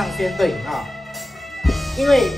唱先对啊，因为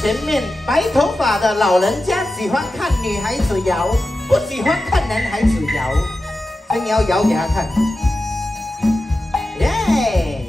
前面白头发的老人家喜欢看女孩子摇，不喜欢看男孩子摇，所以你要摇给他看。耶！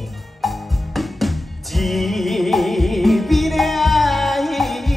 一笔的爱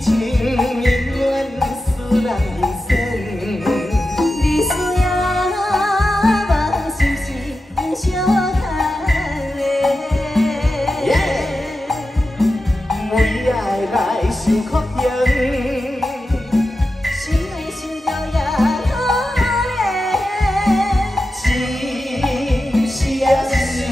情，永远使人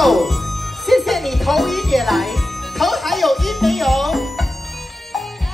哦，谢谢你头一点来，头还有音没有？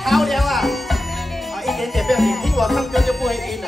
好凉啊，啊一点点不要紧，听我唱歌就不会晕了。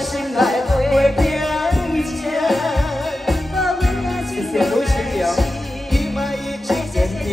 心内会平静。谢谢卢清瑶，你嘛一直坚定，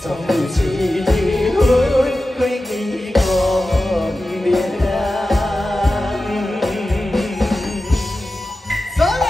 总有一日分开见光明。走嘞，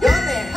有嘞哈。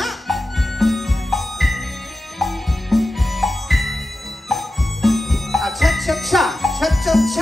啊，恰恰恰，恰恰恰，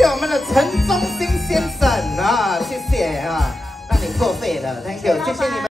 谢我们的陈忠兴先生啊，谢谢啊，让你过费了，Thank you，谢谢你们。